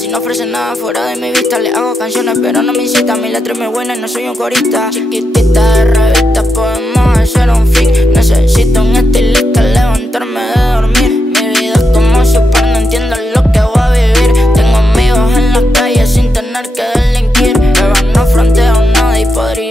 Si no ofrece nada fuera de mi vista. Le hago canciones, pero no me incita. Mi letra es muy buena y no soy un corista. Chiquitita de revista, podemos hacer un flick. Necesito un estilista, levantarme de dormir. Mi vida es como super, no entiendo lo que voy a vivir. Tengo amigos en las calles sin tener que delinquir. Pero no fronteo nada y podría.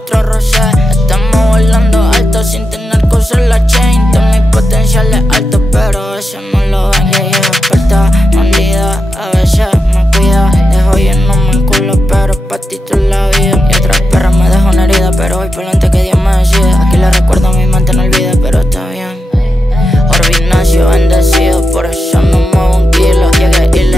otro. Estamos volando alto sin tener que usar la chain. De mi potencial es alto, pero ese no